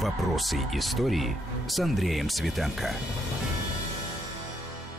Вопросы истории с Андреем Светенко.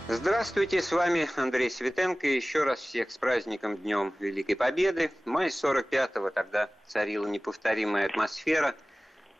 Здравствуйте, с вами Андрей Светенко. Еще раз всех с праздником Днем Великой Победы. Май 45-го тогда царила неповторимая атмосфера,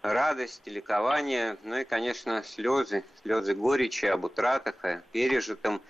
радость, ликование, ну и, конечно, слезы, слезы горечи об утратах, о пережитом.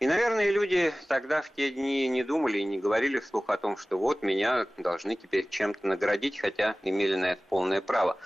И, наверное, люди тогда в те дни не думали и не говорили вслух о том, что вот меня должны теперь чем-то наградить, хотя имели на это полное право.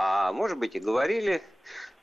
А может быть и говорили.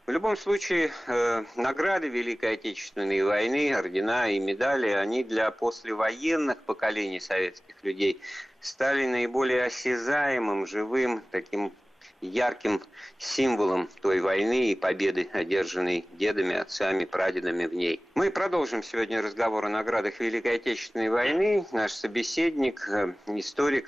В любом случае, э, награды Великой Отечественной войны, ордена и медали, они для послевоенных поколений советских людей стали наиболее осязаемым, живым, таким ярким символом той войны и победы, одержанной дедами, отцами, прадедами в ней. Мы продолжим сегодня разговор о наградах Великой Отечественной войны. Наш собеседник, э, историк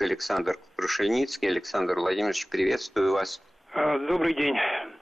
Александр Крушельницкий. Александр Владимирович, приветствую вас. А, добрый день.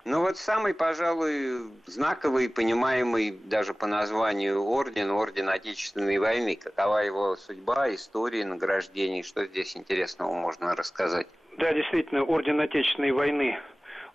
Ну вот самый, пожалуй, знаковый, понимаемый даже по названию орден, орден Отечественной войны. Какова его судьба, история награждений, что здесь интересного можно рассказать? Да, действительно, орден Отечественной войны,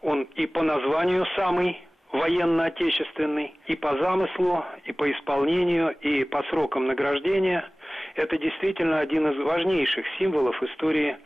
он и по названию самый военно-отечественный, и по замыслу, и по исполнению, и по срокам награждения. Это действительно один из важнейших символов истории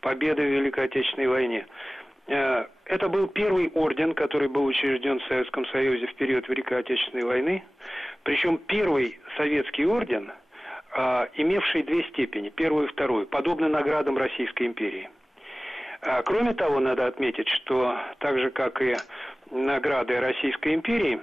победы в Великой Отечественной войне. Э, это был первый орден, который был учрежден в Советском Союзе в период Великой Отечественной войны. Причем первый советский орден, э, имевший две степени, первую и вторую, подобно наградам Российской империи. Э, кроме того, надо отметить, что так же, как и награды Российской империи,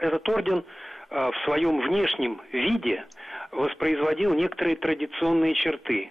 этот орден в своем внешнем виде воспроизводил некоторые традиционные черты.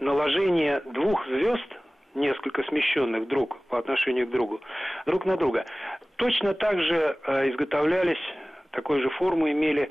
Наложение двух звезд – несколько смещенных друг по отношению к другу, друг на друга. Точно так же э, изготовлялись, такой же форму имели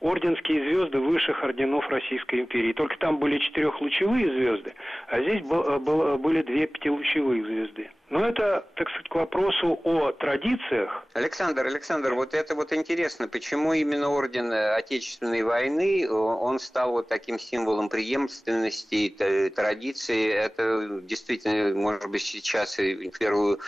орденские звезды высших орденов Российской империи. Только там были четырехлучевые звезды, а здесь был, э, был, были две пятилучевые звезды. Но это, так сказать, к вопросу о традициях. Александр, Александр, вот это вот интересно, почему именно Орден Отечественной войны, он стал вот таким символом преемственности, традиции. Это действительно, может быть, сейчас в первую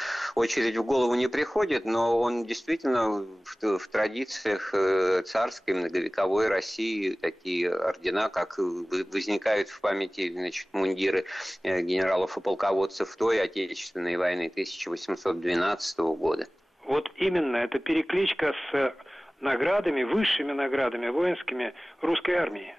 очередь в голову не приходит, но он действительно в, в традициях э, царской многовековой России такие ордена, как возникают в памяти значит, мундиры э, генералов и полководцев той Отечественной войны, войны 1812 года. Вот именно, это перекличка с наградами, высшими наградами воинскими русской армии.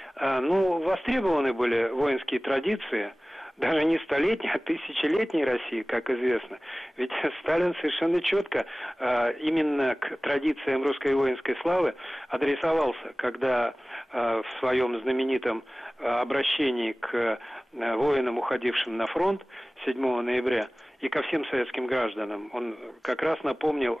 А, ну, востребованы были воинские традиции – даже не столетней, а тысячелетней России, как известно. Ведь Сталин совершенно четко э, именно к традициям русской воинской славы адресовался, когда э, в своем знаменитом э, обращении к э, воинам, уходившим на фронт 7 ноября, и ко всем советским гражданам, он как раз напомнил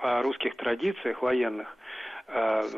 о русских традициях военных,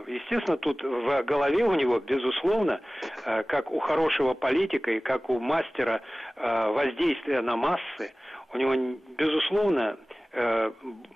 естественно, тут в голове у него, безусловно, э, как у хорошего политика и как у мастера э, воздействия на массы, у него, безусловно,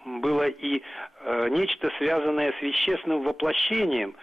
было и нечто связанное с вещественным воплощением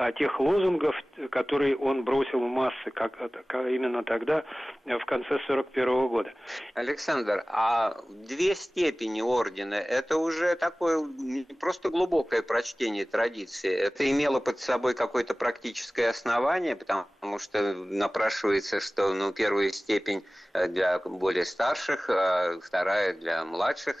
тех лозунгов, которые он бросил в массы как, именно тогда, в конце 41 года. Александр, а две степени ордена, это уже такое не просто глубокое прочтение традиции, это имело под собой какое-то практическое основание, потому что напрашивается, что ну, первая степень для более старших, а вторая для младших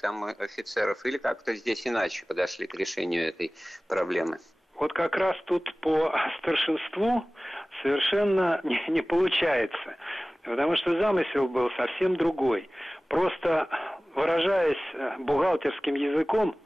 там, офицеров, или как-то здесь иначе подошли к решению этой проблемы? Вот как раз тут по старшинству совершенно не, не получается, потому что замысел был совсем другой. Просто выражаясь э, бухгалтерским языком,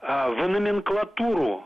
э, в номенклатуру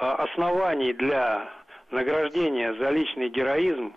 э, оснований для награждения за личный героизм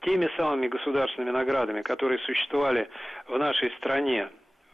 теми самыми государственными наградами, которые существовали в нашей стране,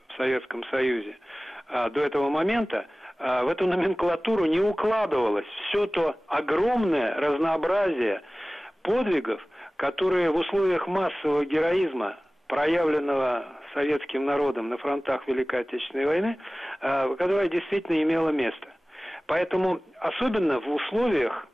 в Советском Союзе, до этого момента, а, в эту номенклатуру не укладывалось все то огромное разнообразие подвигов, которые в условиях массового героизма, проявленного советским народом на фронтах Великой Отечественной войны, а, которое действительно имело место. Поэтому, особенно в условиях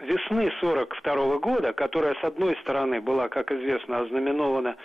весны 42 года, которая, с одной стороны, была, как известно, ознаменована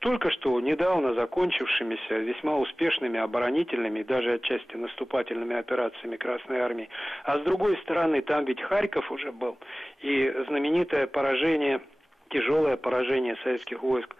только что недавно закончившимися весьма успешными оборонительными и даже отчасти наступательными операциями Красной Армии. А с другой стороны, там ведь Харьков уже был, и знаменитое поражение, тяжелое поражение советских войск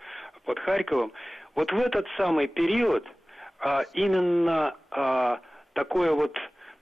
под Харьковом. Вот в этот самый период а, именно а, такое вот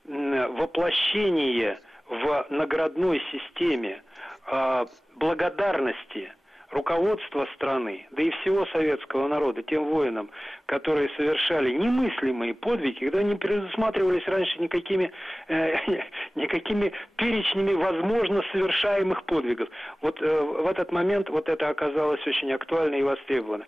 воплощение в наградной системе а, благодарности руководства страны, да и всего советского народа, тем воинам, которые совершали немыслимые подвиги, когда не предусматривались раньше никакими, э, никакими перечнями возможно совершаемых подвигов. Вот э, в этот момент вот это оказалось очень актуально и востребовано.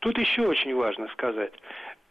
Тут еще очень важно сказать,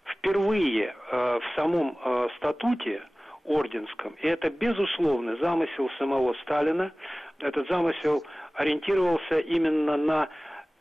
впервые э, в самом э, статуте орденском, и это безусловно замысел самого Сталина, этот замысел ориентировался именно на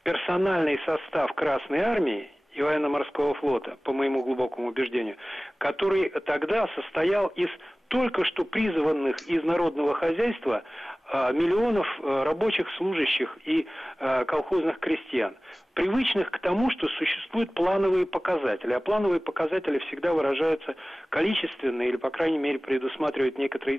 персональный состав Красной Армии и военно-морского флота, по моему глубокому убеждению, который тогда состоял из только что призванных из народного хозяйства миллионов а, рабочих, служащих и а, колхозных крестьян, привычных к тому, что существуют плановые показатели. А плановые показатели всегда выражаются количественно или, по крайней мере, предусматривают некоторые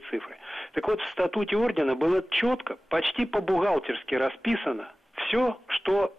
цифры. Так вот, в статуте ордена было четко, почти по-бухгалтерски расписано, все, что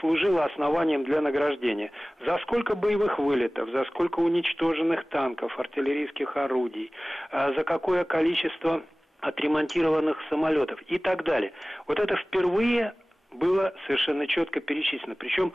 служило основанием для награждения. За сколько боевых вылетов, за сколько уничтоженных танков, артиллерийских орудий, за какое количество отремонтированных самолетов и так далее. Вот это впервые было совершенно четко перечислено. Причем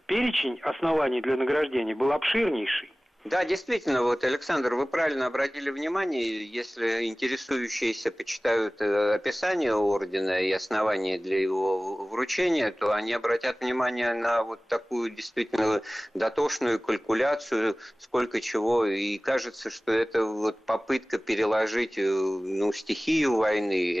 перечень оснований для награждения был обширнейший. Да, действительно, вот, Александр, вы правильно обратили внимание, если интересующиеся почитают э, описание ордена и основания для его вручения, то они обратят внимание на вот такую действительно дотошную калькуляцию, сколько чего, и кажется, что это вот попытка переложить э, ну, стихию войны,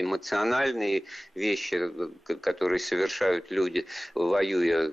эмоциональные вещи, э, которые совершают люди, воюя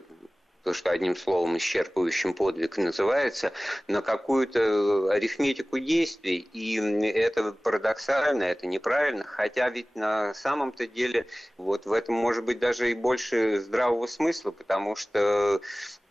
то, что одним словом исчерпывающим подвиг называется, на какую-то арифметику действий. И это парадоксально, это неправильно, хотя ведь на самом-то деле вот в этом может быть даже и больше здравого смысла, потому что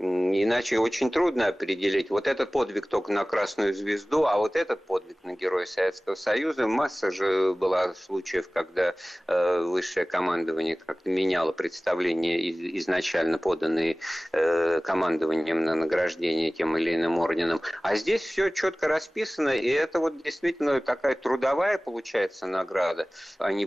Иначе очень трудно определить. Вот этот подвиг только на Красную Звезду, а вот этот подвиг на Героя Советского Союза. Масса же была случаев, когда э, высшее командование как-то меняло представления, из, изначально поданные э, командованием на награждение тем или иным орденом. А здесь все четко расписано, и это вот действительно такая трудовая получается награда, а не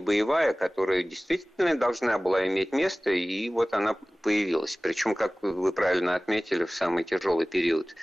боевая, которая действительно должна была иметь место, и вот она появилась. Причем, как вы правильно отметили, в самый тяжелый период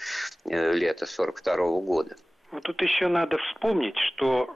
э, лета 42 года. Вот тут еще надо вспомнить, что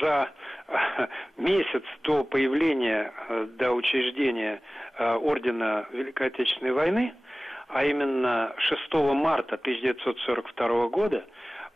за э, месяц до появления, э, до учреждения Ордена Великой Отечественной войны, а именно 6 марта 1942 года,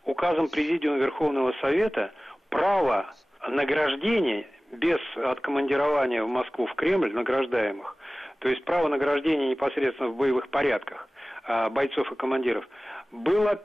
указом Президиума Верховного Совета право награждения без откомандирования в Москву в Кремль награждаемых то есть право награждения непосредственно в боевых порядках а, бойцов и командиров, было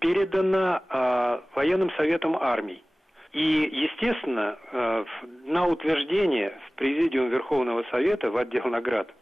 передано а, военным советом армий. И, естественно, а, на утверждение в Президиум Верховного Совета в отдел наград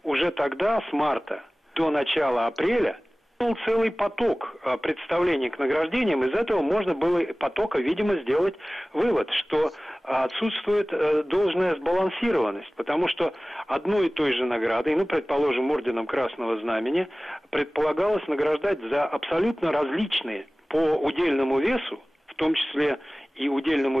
уже тогда, с марта до начала апреля, был целый поток представлений к награждениям. Из этого можно было потока, видимо, сделать вывод, что отсутствует э, должная сбалансированность, потому что одной и той же наградой, ну, предположим, орденом Красного Знамени, предполагалось награждать за абсолютно различные по удельному весу, в том числе и удельному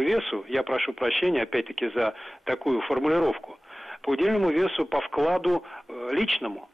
весу, я прошу прощения, опять-таки, за такую формулировку, по удельному весу по вкладу э, личному.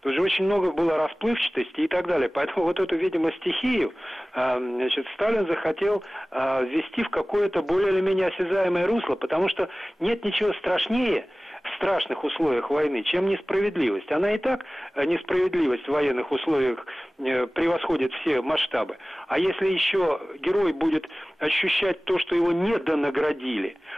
Тут же очень много было расплывчатости и так далее. Поэтому вот эту, видимо, стихию а, значит, Сталин захотел а, ввести в какое-то более или менее осязаемое русло, потому что нет ничего страшнее в страшных условиях войны, чем несправедливость. Она и так, э, несправедливость в военных условиях э, превосходит все масштабы. А если еще герой будет ощущать то, что его не донаградили,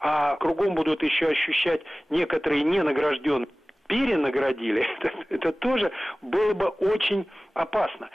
а кругом будут еще ощущать некоторые ненагражденные, перенаградили, это, это тоже было бы очень опасно.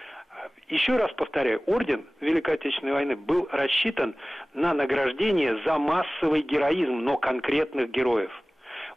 Еще раз повторяю, орден Великой Отечественной войны был рассчитан на награждение за массовый героизм, но конкретных героев.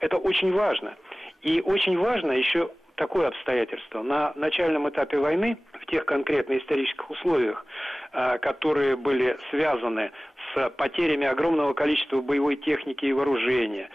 Это очень важно. И очень важно еще такое обстоятельство. На начальном этапе войны, в тех конкретно исторических условиях, э, которые были связаны с потерями огромного количества боевой техники и вооружения,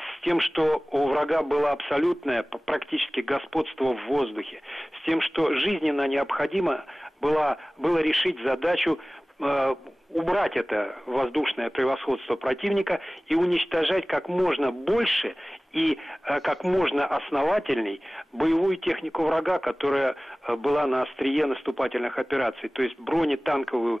тем, что у врага было абсолютное практически господство в воздухе, с тем, что жизненно необходимо было, было решить задачу э, убрать это воздушное превосходство противника и уничтожать как можно больше и э, как можно основательней боевую технику врага, которая э, была на острие наступательных операций, то есть бронетанковую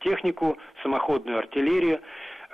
технику, самоходную артиллерию,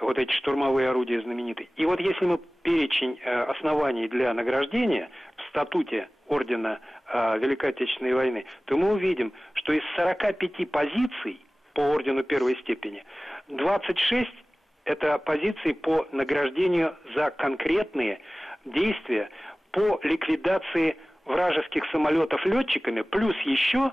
вот эти штурмовые орудия знаменитые. И вот если мы перечень э, оснований для награждения в статуте Ордена Великой Отечественной войны, то мы увидим, что из 45 позиций по ордену первой степени. 26 – это позиции по награждению за конкретные действия по ликвидации вражеских самолетов летчиками, плюс еще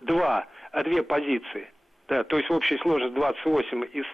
два, а две позиции, да, то есть в общей сложности 28 из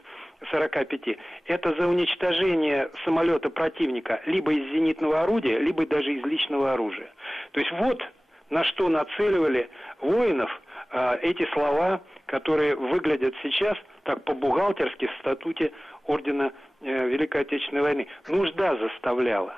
45. Это за уничтожение самолета противника либо из зенитного орудия, либо даже из личного оружия. То есть вот на что нацеливали воинов э, эти слова которые выглядят сейчас так по-бухгалтерски в статуте Ордена э, Великой Отечественной войны. Нужда заставляла.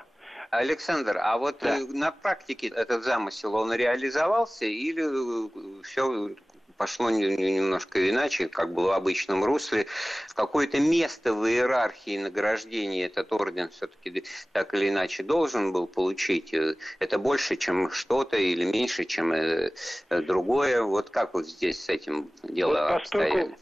Александр, а вот да. Э, на практике этот замысел, он реализовался или э, все пошло немножко иначе, как было в обычном русле. Какое-то место в иерархии награждения этот орден все-таки так или иначе должен был получить. Это больше, чем что-то или меньше, чем э, другое. Вот как вот здесь с этим дело вот постольку,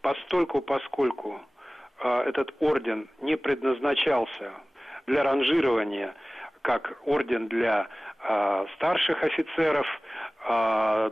постольку, поскольку э, этот орден не предназначался для ранжирования как орден для э, старших офицеров, э,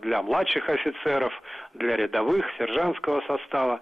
для младших офицеров, для рядовых, сержантского состава.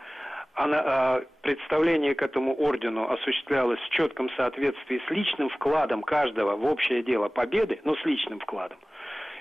Она, э, представление к этому ордену осуществлялось в четком соответствии с личным вкладом каждого в общее дело победы, но с личным вкладом.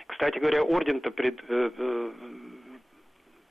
Кстати говоря, орден-то пред, э, э,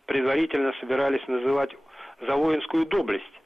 предварительно собирались называть за воинскую доблесть.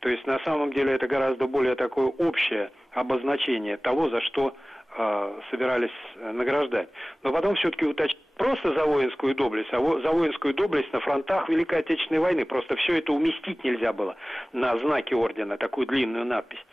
То есть на самом деле это гораздо более такое общее обозначение того, за что э, собирались э, награждать. Но потом все-таки уточнить просто за воинскую доблесть, а за воинскую доблесть на фронтах Великой Отечественной войны. Просто все это уместить нельзя было на знаке ордена, такую длинную надпись.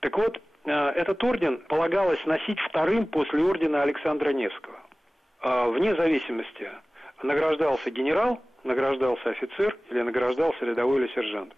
Так вот, э, этот орден полагалось носить вторым после ордена Александра Невского. Э, вне зависимости, награждался генерал, награждался офицер или награждался рядовой или сержант.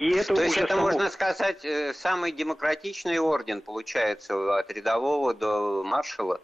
И это То есть это, само... можно сказать, э, самый демократичный орден, получается, от рядового до маршала?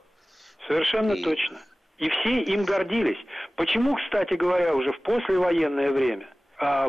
Совершенно и... точно. И все им гордились. Почему, кстати говоря, уже в послевоенное время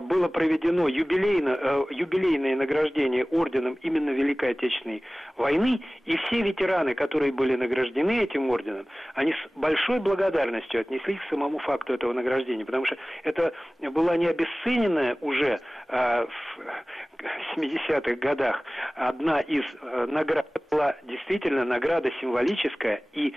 было проведено юбилейно, э, юбилейное награждение орденом именно Великой Отечественной войны, и все ветераны, которые были награждены этим орденом, они с большой благодарностью отнеслись к самому факту этого награждения, потому что это была не обесцененная уже а, в 70-х годах одна из э, наград, была действительно награда символическая, и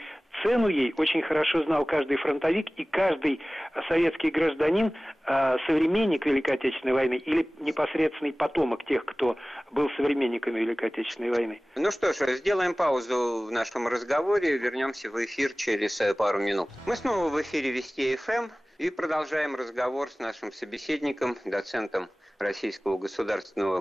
Цену ей очень хорошо знал каждый фронтовик и каждый советский гражданин, а, современник Великой Отечественной войны или непосредственный потомок тех, кто был современниками Великой Отечественной войны. Ну что ж, сделаем паузу в нашем разговоре, вернемся в эфир через э, пару минут. Мы снова в эфире Вести ФМ и продолжаем разговор с нашим собеседником, доцентом Российского государственного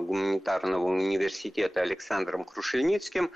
гуманитарного университета Александром Крушельницким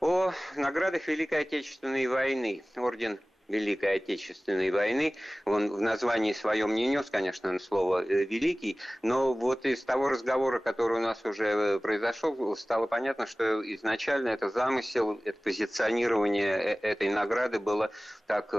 о наградах Великой Отечественной войны. Орден Великой Отечественной войны. Он в названии своем не нес, конечно, слово э, «великий», но вот из того разговора, который у нас уже э, произошел, стало понятно, что изначально это замысел, это позиционирование э, этой награды было так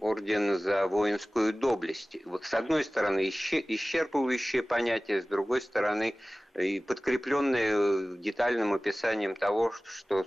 орден за воинскую доблесть. С одной стороны, исчерпывающее понятие, с другой стороны, и подкрепленное детальным описанием того, что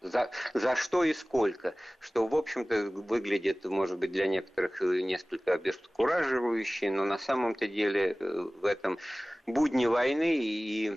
за, за что и сколько, что, в общем-то, выглядит, может быть, для некоторых несколько обескураживающе, но на самом-то деле э, в этом будни войны и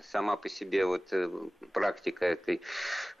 сама по себе вот э, практика этой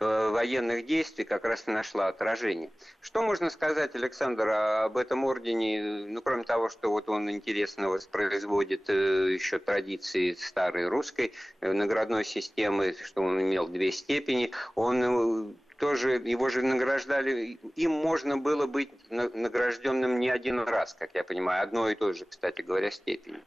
э, военных действий как раз нашла отражение. Что можно сказать, Александр, об этом ордене, ну, кроме того, что вот он интересно воспроизводит э, еще традиции старой русской наградной системы, что он имел две степени, он тоже его же награждали, им можно было быть награжденным не один раз, как я понимаю, одной и той же, кстати говоря, степени.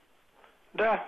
Да,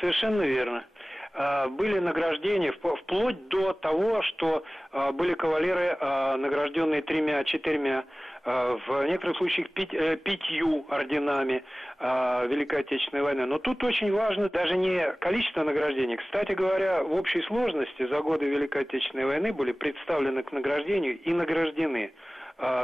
совершенно верно. А, были награждения вплоть до того, что а, были кавалеры, а, награжденные тремя-четырьмя, в некоторых случаях пять, э, пятью орденами Великой Отечественной войны. Но тут очень важно даже не количество награждений. Кстати говоря, в общей сложности за годы Великой Отечественной войны были представлены к награждению и награждены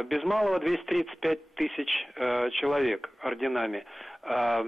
без малого 235 тысяч э, человек орденами Э,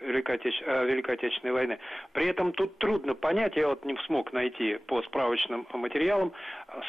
Великой, Отеч... Э, Великой Отечественной войны. При этом тут трудно понять, я вот не смог найти по справочным материалам,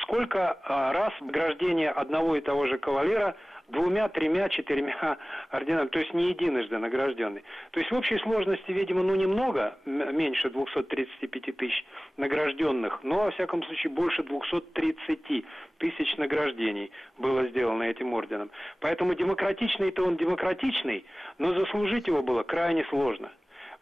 сколько э, раз награждение одного и того же кавалера – двумя, тремя, четырьмя орденами, то есть не единожды награжденный. То есть в общей сложности, видимо, ну немного, меньше 235 тысяч награжденных, но, во всяком случае, больше 230 тысяч награждений было сделано этим орденом. Поэтому демократичный-то он демократичный, но заслужить его было крайне сложно.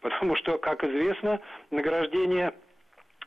Потому что, как известно, награждения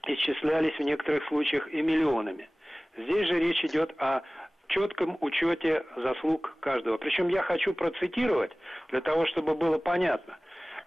исчислялись в некоторых случаях и миллионами. Здесь же речь идет о четком учете заслуг каждого. Причем я хочу процитировать, для того, чтобы было понятно,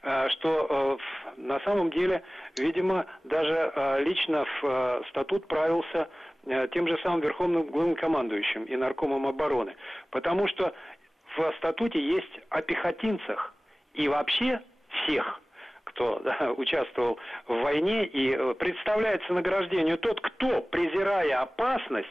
э, что э, на самом деле, видимо, даже э, лично в статут правился тем же самым Верховным главнокомандующим и наркомом обороны. Потому что в статуте есть о пехотинцах и вообще всех кто да, участвовал в войне и представляется награждению тот, кто, презирая опасность,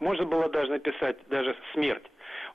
можно было даже написать даже смерть.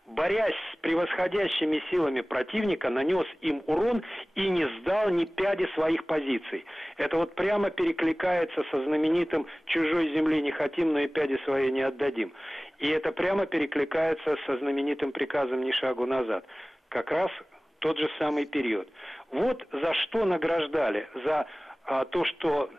Борясь с превосходящими силами противника, нанес им урон и не сдал ни пяди своих позиций. Это вот прямо перекликается со знаменитым «чужой земли не хотим, но и пяди свои не отдадим». И это прямо перекликается со знаменитым приказом «ни шагу назад». Как раз тот же самый период. Вот за что награждали? За а, то, что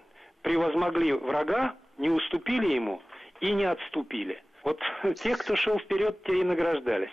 превозмогли врага, не уступили ему и не отступили. Вот те, кто шел вперед, те и награждались.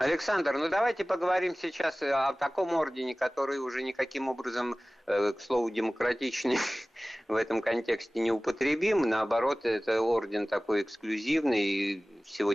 Александр, ну давайте поговорим сейчас о таком ордене, который уже никаким образом, э, к слову, демократичный в этом контексте не употребим. Наоборот, это орден такой эксклюзивный, всего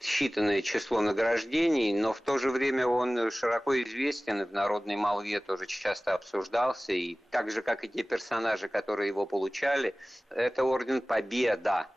считанное число награждений, но в то же время он широко известен, в народной молве тоже часто обсуждался, и так же, как и те персонажи, которые его получали, это орден Победа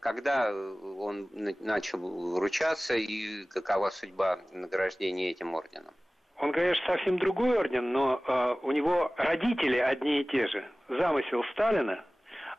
когда э, он начал вручаться и какова судьба награждения этим орденом? Он, конечно, совсем другой орден, но э, у него родители одни и те же. Замысел Сталина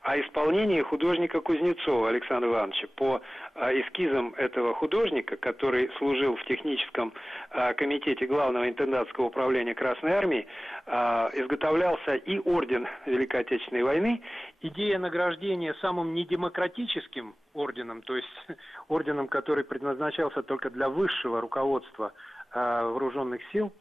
а исполнение художника Кузнецова Александра Ивановича по э, эскизам этого художника, который служил в техническом э, комитете Главного интендантского управления Красной Армии, э, изготовлялся и орден Великой Отечественной войны. Идея награждения самым недемократическим орденом, то есть орденом, который предназначался только для высшего руководства вооруженных сил,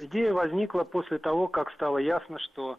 идея возникла после того, как стало ясно, что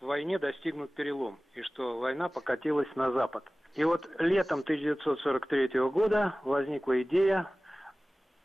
в войне достигнут перелом, и что война покатилась на запад. И вот летом 1943 года возникла идея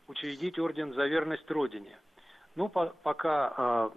учредить орден за верность Родине. Ну, по пока э,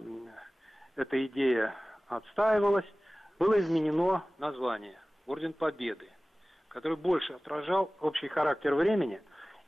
эта идея отстаивалась, было изменено название Орден Победы, который больше отражал общий характер времени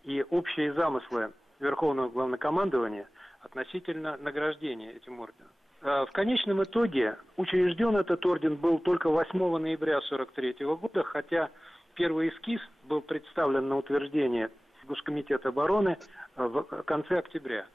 и общие замыслы Верховного Главнокомандования относительно награждения этим орденом. Э, в конечном итоге учрежден этот орден был только 8 ноября 1943 года, хотя первый эскиз был представлен на утверждение Госкомитета обороны э, в конце октября.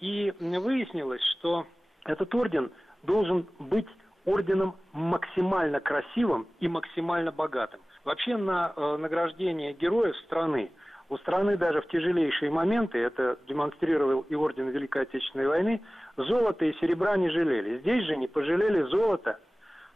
И выяснилось, что этот орден должен быть орденом максимально красивым и максимально богатым. Вообще на э, награждение героев страны у страны даже в тяжелейшие моменты, это демонстрировал и Орден Великой Отечественной войны, золота и серебра не жалели. Здесь же не пожалели золота,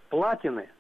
платины,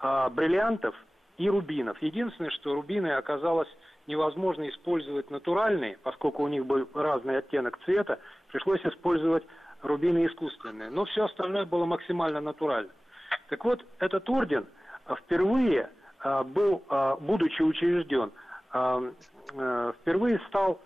э, бриллиантов и рубинов. Единственное, что рубины оказалось невозможно использовать натуральные, поскольку у них был разный оттенок цвета, пришлось использовать рубины искусственные. Но все остальное было максимально натурально. Так вот, этот орден впервые а, был, а, будучи учрежден, впервые стал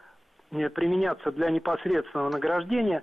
э, применяться для непосредственного награждения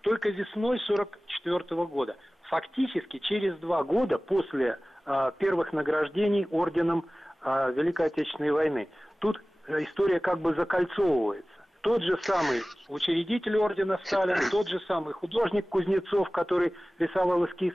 только весной 1944 года. Фактически через два года после э, первых награждений орденом Великой Отечественной войны. Тут история как бы закольцовывается. Тот же самый учредитель ордена Сталин, тот же самый художник Кузнецов, который рисовал эскиз.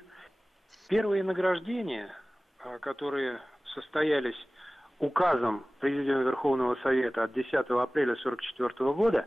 Первые награждения, которые состоялись указом Президента Верховного Совета от 10 апреля 1944 года,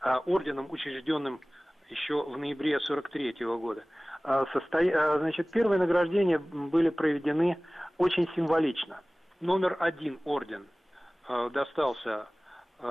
а, орденом, учрежденным еще в ноябре 1943 года, а, состо... значит, первые награждения были проведены очень символично. Номер один орден достался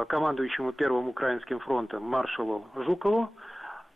командующему Первым Украинским фронтом маршалу Жукову.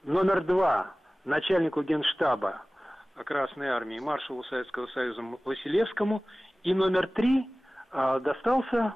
Номер два начальнику генштаба Красной Армии маршалу Советского Союза Василевскому. И номер три достался,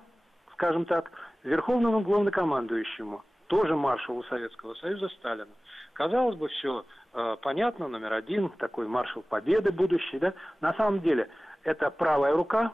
скажем так, Верховному главнокомандующему, тоже маршалу Советского Союза Сталину. Казалось бы, все э, понятно, номер один, такой маршал победы будущий, да? На самом деле, это правая рука,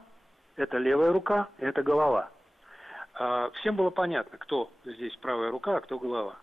это левая рука, это голова – а, всем было понятно, кто здесь правая рука, а кто голова.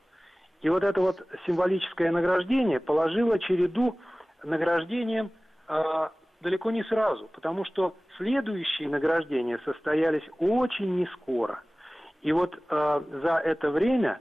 И вот это вот символическое награждение положило череду награждением далеко не сразу, потому что следующие награждения состоялись очень не скоро. И вот э, за это время,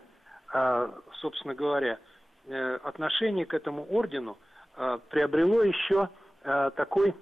э, собственно говоря, э, отношение к этому ордену э, приобрело еще э, такой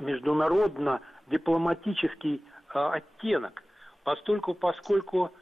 международно-дипломатический э, оттенок постольку, поскольку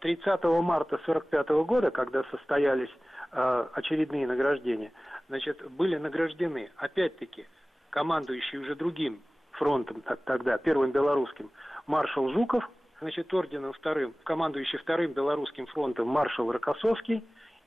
30 а, марта 1945 года, когда состоялись а, очередные награждения, значит, были награждены, опять-таки, командующий уже другим фронтом тогда, первым белорусским, маршал Жуков, значит, орденом вторым, командующий вторым белорусским фронтом маршал Рокоссовский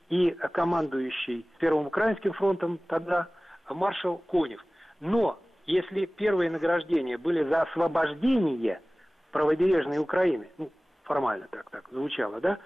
и командующий первым украинским фронтом тогда маршал Конев. Но если первые награждения были за освобождение – правобережной Украины, ну, формально так, так звучало, да,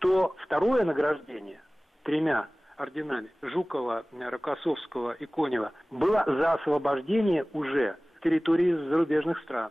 то второе награждение тремя орденами Жукова, Рокоссовского и Конева было за освобождение уже территории зарубежных стран.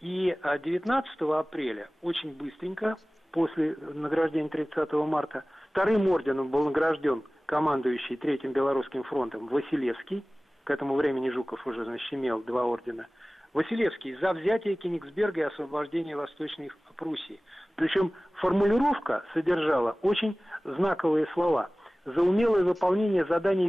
И 19 а, апреля, очень быстренько, после награждения 30 марта, вторым орденом был награжден командующий Третьим Белорусским фронтом Василевский. К этому времени Жуков уже, значит, имел два ордена – Василевский за взятие Кенигсберга и освобождение Восточной Пруссии. Причем формулировка содержала очень знаковые слова за умелое выполнение заданий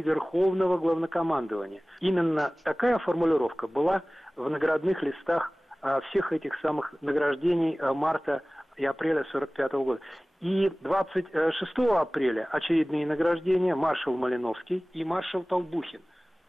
Верховного Главнокомандования. Именно такая формулировка была в наградных листах а, всех этих самых награждений а, марта и апреля 1945 года. И 26 апреля очередные награждения маршал Малиновский и маршал Толбухин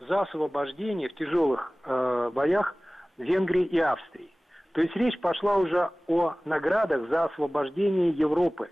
за освобождение в тяжелых э, боях Венгрии и Австрии. То есть речь пошла уже о наградах за освобождение Европы.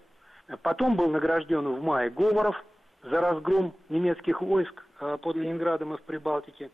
Потом был награжден в мае Говоров за разгром немецких войск э, под Ленинградом и в Прибалтике.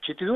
4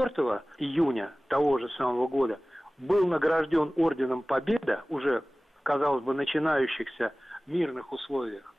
июня того же самого года был награжден орденом Победа, уже, казалось бы, начинающихся мирных условиях,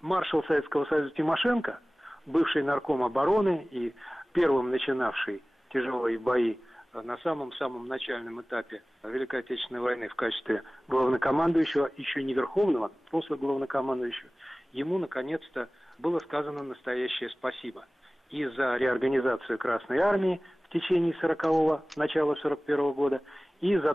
маршал Советского Союза Тимошенко, бывший нарком обороны и первым начинавший тяжелые бои на самом-самом начальном этапе Великой Отечественной войны в качестве главнокомандующего, еще не верховного, просто главнокомандующего, ему наконец-то было сказано настоящее спасибо и за реорганизацию Красной Армии в течение 40-го, начала 41 -го года, и за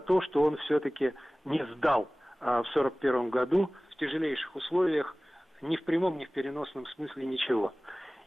то, что он все-таки не сдал а, в 41 году в тяжелейших условиях ни в прямом, ни в переносном смысле ничего.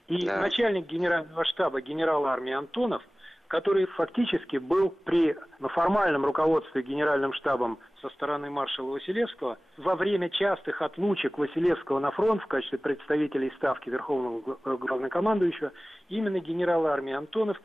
И да. начальник генерального штаба генерал армии Антонов – который фактически был при формальном руководстве генеральным штабом со стороны маршала Василевского во время частых отлучек Василевского на фронт в качестве представителей ставки Верховного главнокомандующего, именно генерал армии Антонов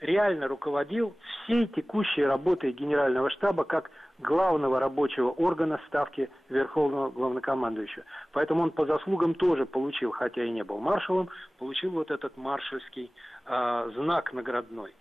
реально руководил всей текущей работой генерального штаба как главного рабочего органа ставки Верховного главнокомандующего. Поэтому он по заслугам тоже получил, хотя и не был маршалом, получил вот этот маршальский э, знак наградной.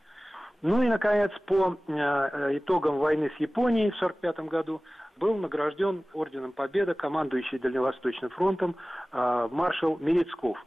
Ну и, наконец, по э, итогам войны с Японией в 1945 году был награжден Орденом Победы командующий Дальневосточным фронтом э, маршал Мерецков.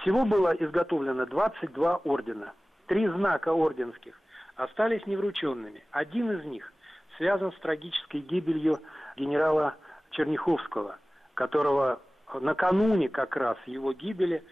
Всего было изготовлено 22 ордена. Три знака орденских остались неврученными. Один из них связан с трагической гибелью генерала Черняховского, которого накануне как раз его гибели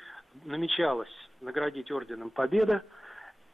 намечалось наградить орденом Победа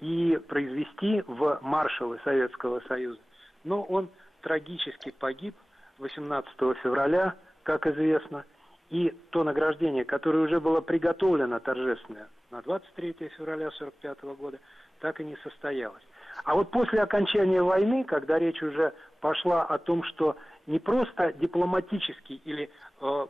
и произвести в маршалы Советского Союза. Но он трагически погиб 18 февраля, как известно, и то награждение, которое уже было приготовлено торжественное на 23 февраля 1945 года, так и не состоялось. А вот после окончания войны, когда речь уже пошла о том, что не просто дипломатический или э,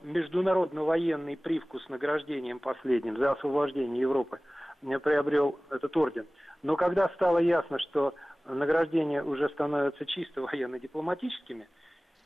международно-военный привкус награждением последним за освобождение Европы не приобрел этот орден, но когда стало ясно, что награждения уже становятся чисто военно-дипломатическими,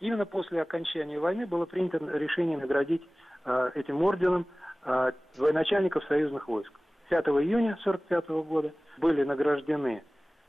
именно после окончания войны было принято решение наградить э, этим орденом э, военачальников союзных войск. 5 июня 1945 года были награждены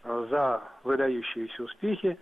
э, за выдающиеся успехи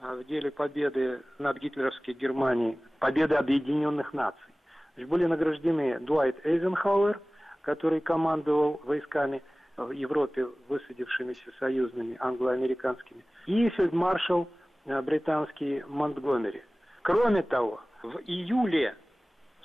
в деле победы над гитлеровской Германией, победы объединенных наций. Были награждены Дуайт Эйзенхауэр, который командовал войсками в Европе, высадившимися союзными англо-американскими, и фельдмаршал э, британский Монтгомери. Кроме того, в июле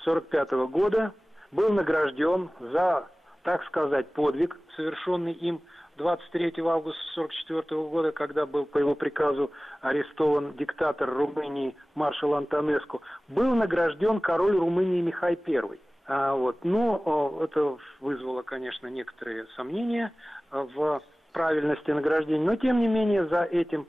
1945 года был награжден за, так сказать, подвиг, совершенный им 23 августа 1944 года, когда был по его приказу арестован диктатор Румынии маршал Антонеску, был награжден король Румынии Михай I. А, вот. Но это вызвало, конечно, некоторые сомнения в правильности награждения. Но, тем не менее, за этим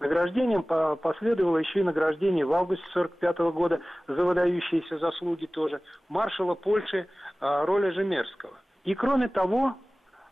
награждением последовало еще и награждение в августе 1945 года за выдающиеся заслуги тоже маршала Польши а, Роля Жемерского. И, кроме того,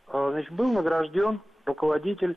а, значит, был награжден руководитель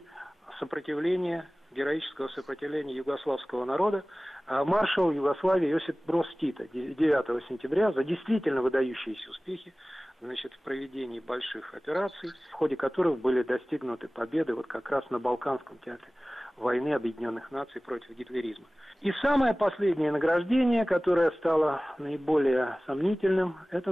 сопротивления героического сопротивления югославского народа, а маршал Югославии Иосиф Брос Тита 9 сентября за действительно выдающиеся успехи значит, в проведении больших операций, в ходе которых были достигнуты победы вот как раз на Балканском театре войны Объединенных Наций против гитлеризма. И самое последнее награждение, которое стало наиболее сомнительным, это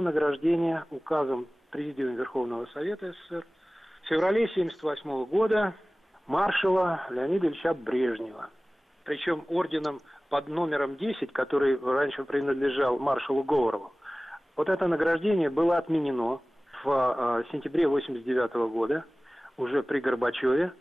награждение указом Президиума Верховного Совета СССР в феврале 1978 года маршала Леонида Ильича Брежнева. Причем орденом под номером 10, который раньше принадлежал маршалу Говорову. Вот это награждение было отменено в э, сентябре 1989 года, уже при Горбачеве,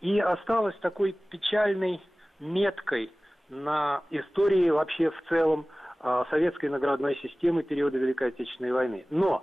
и осталось такой печальной меткой на истории вообще в целом э, советской наградной системы периода Великой Отечественной войны. Но а,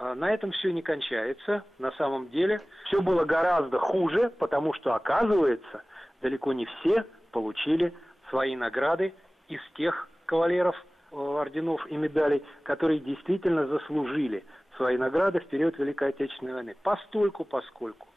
на этом все не кончается. На самом деле все было гораздо хуже, потому что, оказывается, далеко не все получили свои награды из тех кавалеров э, орденов и медалей, которые действительно заслужили свои награды в период Великой Отечественной войны. Постольку, поскольку.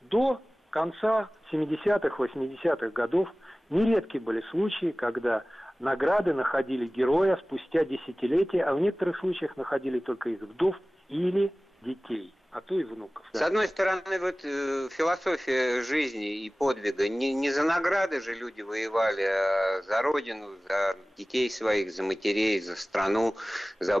До конца 70-х, 80-х годов нередки были случаи, когда награды находили героя спустя десятилетия, а в некоторых случаях находили только их вдов или детей а то и внуков. С одной стороны, вот э, философия жизни и подвига. Не, не за награды же люди воевали, а за родину, за детей своих, за матерей, за страну, за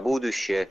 будущее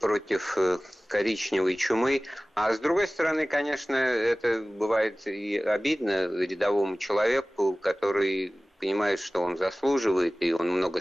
против э, коричневой чумы. А с другой стороны, конечно, это бывает и обидно рядовому человеку, который понимает, что он заслуживает, и он много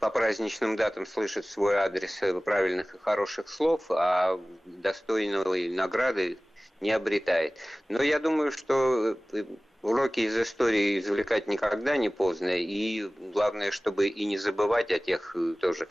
по праздничным датам слышит свой адрес э, правильных и хороших слов, а достойной награды не обретает. Но я думаю, что э, уроки из истории извлекать никогда не поздно, и главное, чтобы и не забывать о тех э, тоже.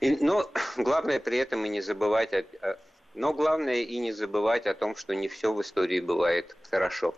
И, но главное при этом и не забывать о, но главное и не забывать о том, что не все в истории бывает хорошо.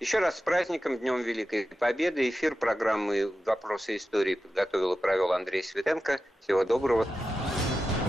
Еще раз с праздником, Днем Великой Победы. Эфир программы «Вопросы истории» подготовил и провел Андрей Светенко. Всего доброго.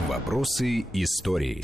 «Вопросы истории».